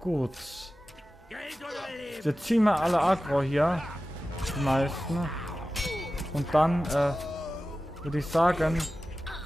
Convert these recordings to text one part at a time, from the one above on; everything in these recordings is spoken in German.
Gut. Wir ziehen mal alle Agro hier. Die meisten. Und dann, äh, würde ich sagen,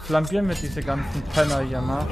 flambieren wir diese ganzen Penner hier mal.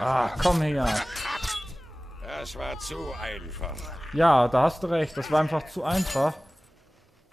Ah, komm her. Das war zu einfach. Ja, da hast du recht. Das war einfach zu einfach.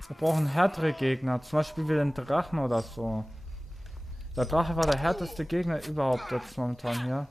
Wir brauchen härtere Gegner. Zum Beispiel wie den Drachen oder so. Der Drache war der härteste Gegner überhaupt jetzt momentan hier.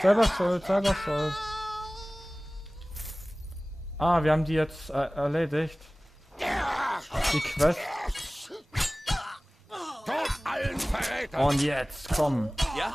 Selber schuld, selber schuld. Ah, wir haben die jetzt äh, erledigt. Die Quest. Und jetzt, komm. Ja?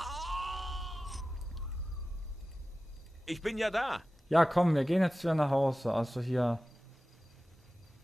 Ich bin ja da. Ja, komm, wir gehen jetzt wieder nach Hause. Also hier.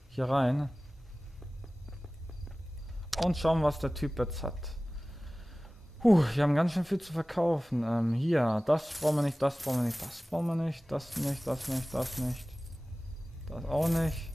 Hier rein. Und schauen, was der Typ jetzt hat. Puh, wir haben ganz schön viel zu verkaufen. Ähm, hier, das brauchen wir nicht, das brauchen wir nicht, das brauchen wir nicht, das nicht, das nicht, das nicht. Das auch nicht.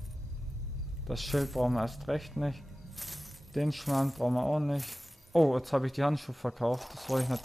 Das Schild brauchen wir erst recht nicht. Den Schmarrn brauchen wir auch nicht. Oh, jetzt habe ich die Handschuhe verkauft. Das wollte ich nicht.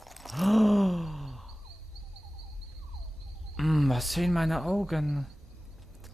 Mm, was sehen meine Augen?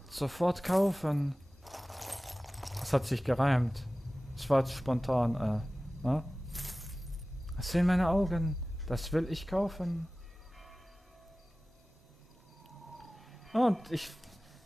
Sofort kaufen. Das hat sich gereimt. Das war jetzt spontan, äh. Ne? Was sehen meine Augen? Das will ich kaufen. Und ich,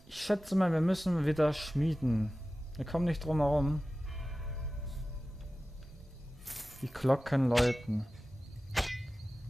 ich schätze mal, wir müssen wieder schmieden. Wir kommen nicht drum herum. Die Glocken läuten.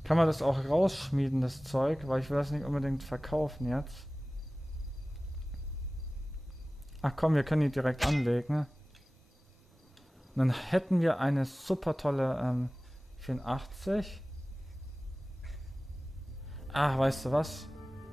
Kann man das auch rausschmieden, das Zeug? Weil ich will das nicht unbedingt verkaufen jetzt. Ach komm, wir können die direkt anlegen. Und dann hätten wir eine super tolle ähm, 84. Ach, weißt du was?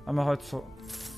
Haben wir heute so,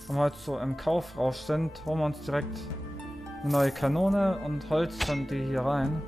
haben wir heute so im Kaufrausch sind, holen wir uns direkt eine neue Kanone und holstern die hier rein.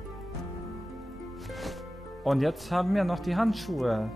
Und jetzt haben wir noch die Handschuhe.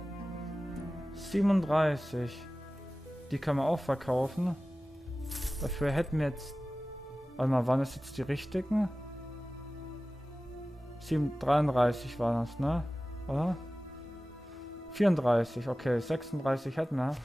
37. Die können wir auch verkaufen. Dafür hätten wir jetzt... Warte mal, waren das jetzt die richtigen? 7, 33 war das, ne? Oder? 34, okay. 36 hätten wir.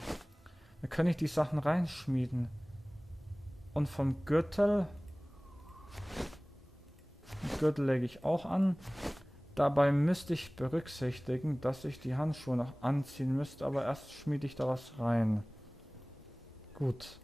Dann kann ich die Sachen reinschmieden. Und vom Gürtel... Gürtel lege ich auch an. Dabei müsste ich berücksichtigen, dass ich die Handschuhe noch anziehen müsste, aber erst schmiede ich da was rein. Gut.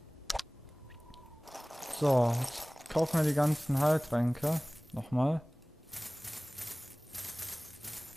So, jetzt kaufen wir die ganzen Heiltränke. Nochmal.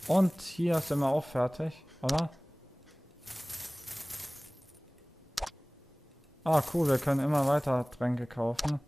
Und hier sind wir auch fertig, oder? Ah, cool, wir können immer weiter Tränke kaufen.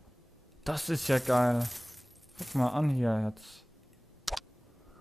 Das ist ja geil. Guck mal an hier jetzt.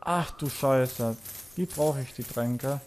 Ach du Scheiße. Wie brauche ich die Tränke?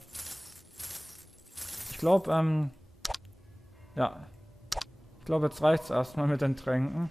Ich glaube, ähm... Ja. Ich glaube, jetzt reicht es erstmal mit den Tränken.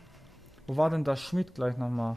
Wo war denn der Schmied gleich nochmal?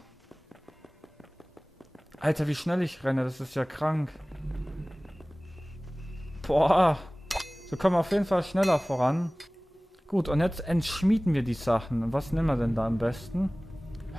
Alter, wie schnell ich renne. Das ist ja krank. Boah. So kommen wir auf jeden Fall schneller voran. Gut, und jetzt entschmieden wir die Sachen. Was nehmen wir denn da am besten?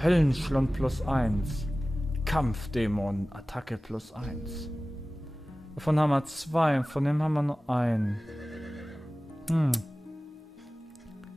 Höllenschlund plus 1. Kampfdämon, Attacke plus 1. Davon haben wir zwei, von dem haben wir nur einen. Hm.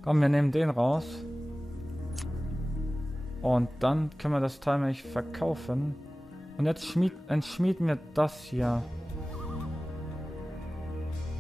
Komm, wir nehmen den raus. Und dann können wir das Teil nämlich verkaufen. Und jetzt schmied, entschmieden wir das hier.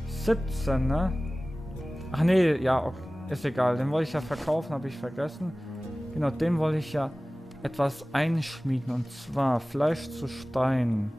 17, ne? Ach nee, ja, ist egal. Den wollte ich ja verkaufen, habe ich vergessen. Genau, den wollte ich ja etwas einschmieden und zwar Fleisch zu Stein.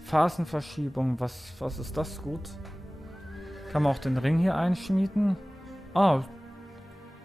Phasenverschiebung, was, was ist das gut? Kann man auch den Ring hier einschmieden? Ah,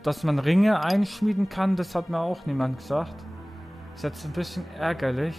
dass man Ringe einschmieden kann, das hat mir auch niemand gesagt. Ist jetzt ein bisschen ärgerlich.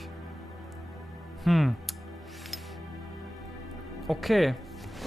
Hm. Okay,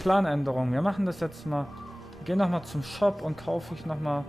Planänderung. Wir machen das jetzt mal. Gehen nochmal zum Shop und kaufe ich nochmal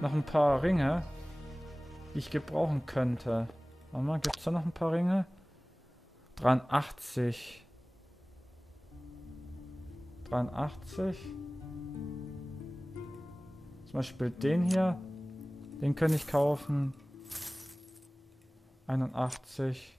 noch ein paar Ringe, die ich gebrauchen könnte. Warte mal, gibt es da noch ein paar Ringe? 83. 83. Zum Beispiel den hier. Den könnte ich kaufen. 81.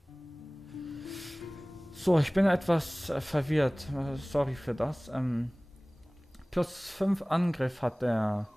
So, ich bin etwas äh, verwirrt. Äh, sorry für das. Ähm, plus 5 Angriff hat der.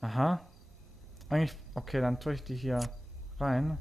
Aha. Eigentlich. Okay, dann tue ich die hier rein.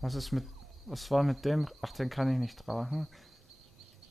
Was ist mit. Was war mit dem? Ach, den kann ich nicht tragen.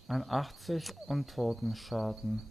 Ein 80 und Totenschaden.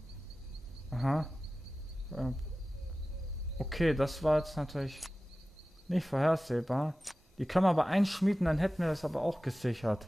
Aha. Ähm, okay, das war jetzt natürlich nicht vorhersehbar. Die können wir aber einschmieden, dann hätten wir das aber auch gesichert.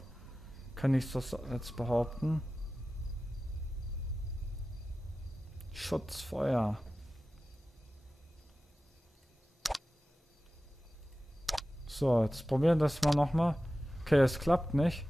Kann ich so jetzt behaupten. Schutzfeuer. So, jetzt probieren das mal nochmal. Okay, es klappt nicht.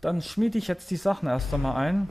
Dann schmiede ich jetzt die Sachen erst einmal ein.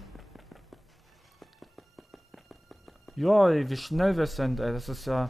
Ja, wie schnell wir sind, ey. Das ist ja...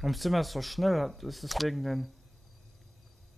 Warum sind wir so schnell? Das ist wegen den...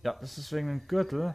Ja, das ist wegen dem Gürtel.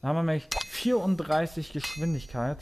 Da haben wir nämlich 34 Geschwindigkeit.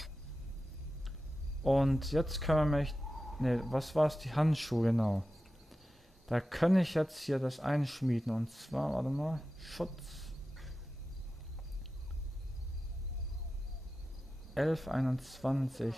Und jetzt können wir nämlich... Ne, was war es? Die Handschuhe, genau. Da kann ich jetzt hier das einschmieden. Und zwar, warte mal, Schutz. 1121.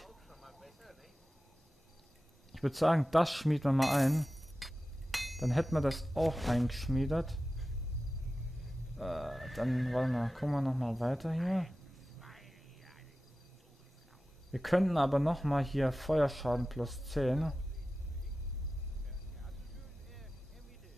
Ich würde sagen, das schmieden wir mal ein. Dann hätten wir das auch eingeschmiedet. Äh, dann, warte mal, gucken wir nochmal weiter hier. Wir könnten aber nochmal hier Feuerschaden plus 10.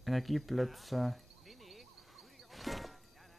Energieblitze.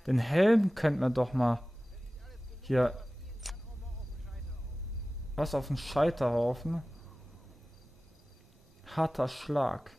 Den Helm könnten wir doch mal hier was auf den Scheiterhaufen. Harter Schlag.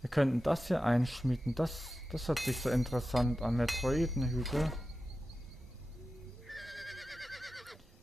Wir könnten das hier einschmieden. Das, das hört sich so interessant an. Metroidenhügel.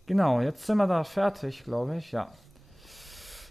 Genau, jetzt sind wir da fertig, glaube ich. Ja.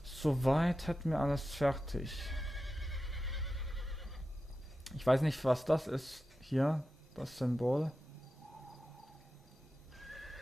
Soweit hätten wir alles fertig. Ich weiß nicht, was das ist hier, das Symbol.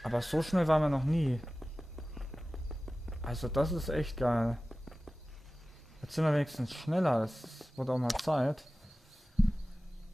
Aber so schnell waren wir noch nie. Also das ist echt geil. Jetzt sind wir wenigstens schneller. Es wurde auch mal Zeit.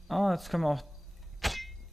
Ah, jetzt können wir auch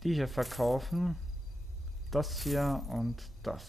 die hier verkaufen. Das hier und das.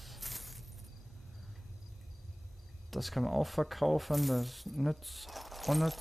Das können wir auch verkaufen. Das nützt unnütz.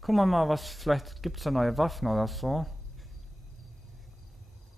Gucken wir mal, was vielleicht gibt es da neue Waffen oder so.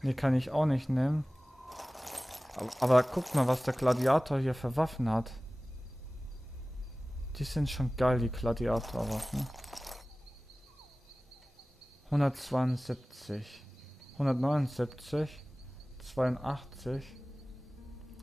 Die kann ich auch nicht nehmen. Aber, aber guckt mal, was der Gladiator hier für Waffen hat. Die sind schon geil, die Gladiatorwaffen. 172. 179. 82.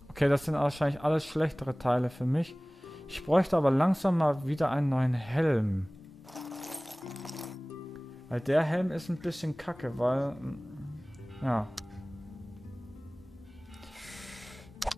Okay, das sind wahrscheinlich alles schlechtere Teile für mich. Ich bräuchte aber langsam mal wieder einen neuen Helm. Weil der Helm ist ein bisschen kacke, weil... Ja.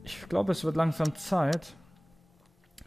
Ich glaube, es wird langsam Zeit,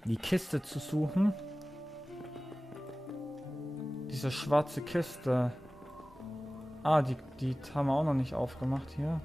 die Kiste zu suchen. Diese schwarze Kiste. Ah, die, die haben wir auch noch nicht aufgemacht hier.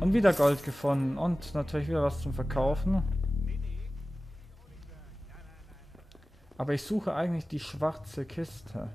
Und wieder Gold gefunden. Und natürlich wieder was zum Verkaufen. Aber ich suche eigentlich die schwarze Kiste.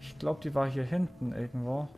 Ich glaube, die war hier hinten irgendwo.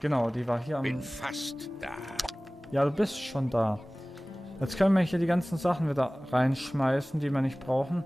Genau, die war hier am... Bin fast da. Ja, du bist schon da. Jetzt können wir hier die ganzen Sachen wieder reinschmeißen, die wir nicht brauchen.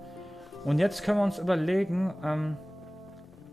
Und jetzt können wir uns überlegen, ähm,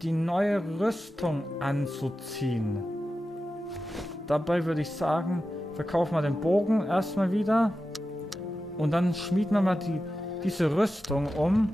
die neue Rüstung anzuziehen. Dabei würde ich sagen, verkaufen wir den Bogen erstmal wieder. Und dann schmieden wir mal die, diese Rüstung um.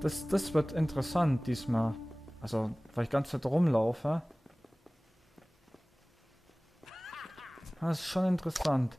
Das, das wird interessant diesmal. Also, weil ich ganz Zeit rumlaufe. Das ist schon interessant.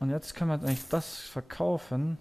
Und jetzt können wir eigentlich das verkaufen.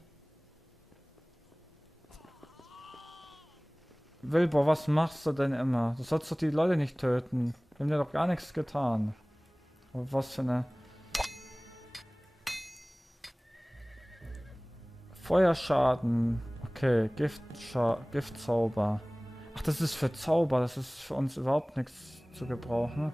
Wilbur, was machst du denn immer? Du sollst doch die Leute nicht töten. Wir haben dir doch gar nichts getan. Aber was für eine... Feuerschaden. Okay, Giftscha Giftzauber. Ach, das ist für Zauber. Das ist für uns überhaupt nichts zu gebrauchen.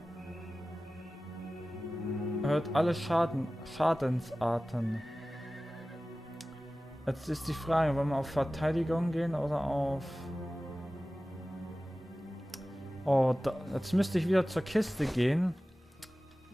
Erhöht alle Schaden, Schadensarten. Jetzt ist die Frage, wollen wir auf Verteidigung gehen oder auf... Oh, da, jetzt müsste ich wieder zur Kiste gehen.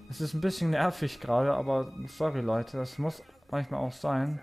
Es ist ein bisschen nervig gerade, aber sorry Leute, das muss manchmal auch sein.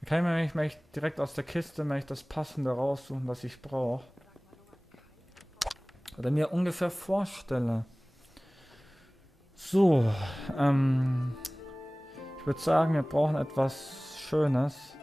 Dann kann ich mir nicht mehr direkt aus der Kiste mehr das passende raussuchen, was ich brauche. Oder mir ungefähr vorstelle. So, ähm, ich würde sagen, wir brauchen etwas Schönes.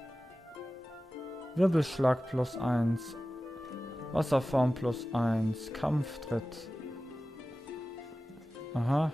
Wirbelschlag plus 1. Wasserform plus 1. Kampftritt. Aha.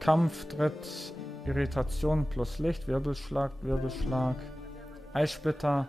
Kampftritt. Irritation plus Licht. Wirbelschlag, Wirbelschlag. Eissplitter.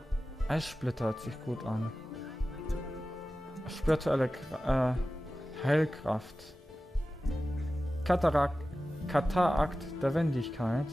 Eissplitter hört sich gut an. Spirituelle äh, Heilkraft. Katarakt. Katarakt der Wendigkeit.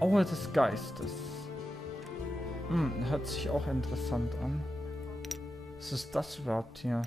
Aue des Geistes. Hm, hört sich auch interessant an. Was ist das überhaupt hier?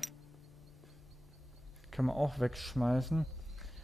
Kann man auch wegschmeißen.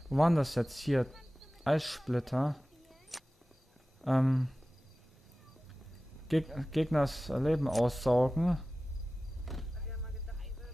Wo waren das jetzt? Hier. Eissplitter. Ähm. Geg Gegners Leben aussaugen.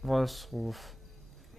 Wolfsruf.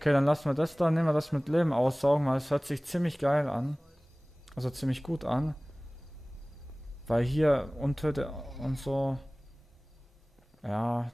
Okay, dann lassen wir das da. Nehmen wir das mit Leben aussaugen, weil es hört sich ziemlich geil an. Also ziemlich gut an. Weil hier Untöte und so. Ja.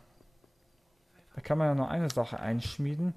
Da kann man ja nur eine Sache einschmieden.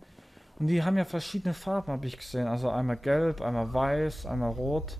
Und die haben ja verschiedene Farben, habe ich gesehen. Also einmal gelb, einmal weiß, einmal rot.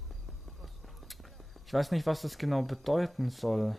Ich weiß nicht, was das genau bedeuten soll.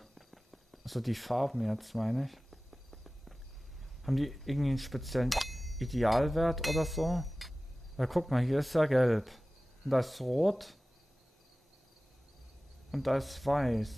Also die Farben jetzt, meine ich. Haben die irgendwie einen speziellen Idealwert oder so? Weil guck mal, hier ist ja gelb. Und da ist rot. Und da ist weiß.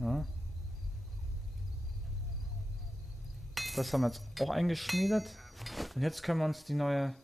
Ja. Das haben wir jetzt auch eingeschmiedet. Und jetzt können wir uns die neue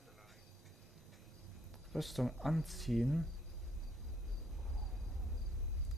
Rüstung anziehen.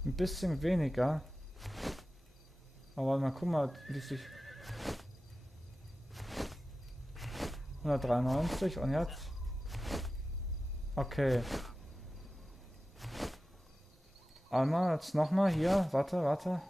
Ein bisschen weniger. Aber mal gucken wie sich 193 und jetzt? Okay. Einmal, jetzt nochmal hier. Warte, warte.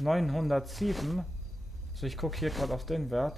907. So, ich gucke hier gerade auf den Wert.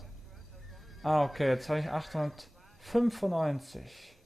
Ah, okay, jetzt habe ich 895.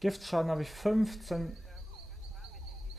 Giftschaden habe ich 15.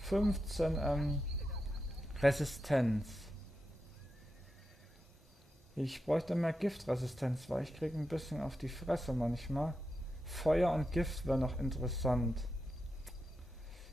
15 ähm, Resistenz. Ich bräuchte mehr Giftresistenz, weil ich kriege ein bisschen auf die Fresse manchmal. Feuer und Gift wäre noch interessant.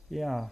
Ja.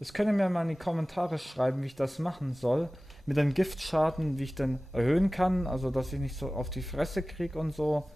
Das könnt ihr mir mal in die Kommentare schreiben, wie ich das machen soll. Mit dem Giftschaden, wie ich den erhöhen kann. Also, dass ich nicht so auf die Fresse kriege und so.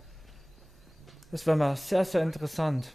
Das wäre mal sehr, sehr interessant.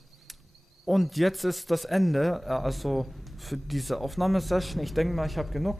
Und jetzt ist das Ende. Äh, also, für diese Aufnahmesession. Ich denke mal, ich habe genug.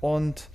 Und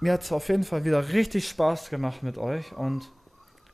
mir hat es auf jeden Fall wieder richtig Spaß gemacht mit euch. Und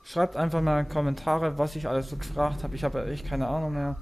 schreibt einfach mal in Kommentare, was ich alles so gefragt habe. Ich habe ja echt keine Ahnung mehr.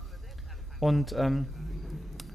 Und ähm,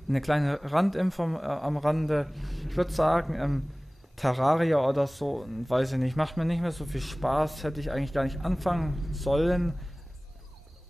eine kleine Randinfo äh, am Rande. Ich würde sagen, ähm, Terraria oder so, weiß ich nicht, macht mir nicht mehr so viel Spaß. Hätte ich eigentlich gar nicht anfangen sollen,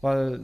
weil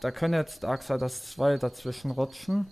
da können jetzt Darksiders 2 dazwischen rutschen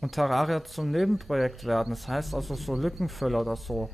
und Terraria zum Nebenprojekt werden. Das heißt also so Lückenfüller oder so.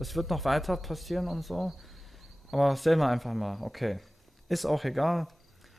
Das wird noch weiter passieren und so. Aber sehen wir einfach mal. Okay. Ist auch egal.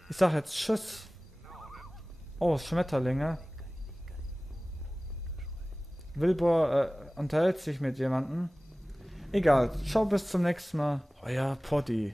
Ich sage jetzt Tschüss. Oh, Schmetterlinge. Wilbur äh, unterhält sich mit jemandem. Egal. Ciao, bis zum nächsten Mal. Euer Poddy.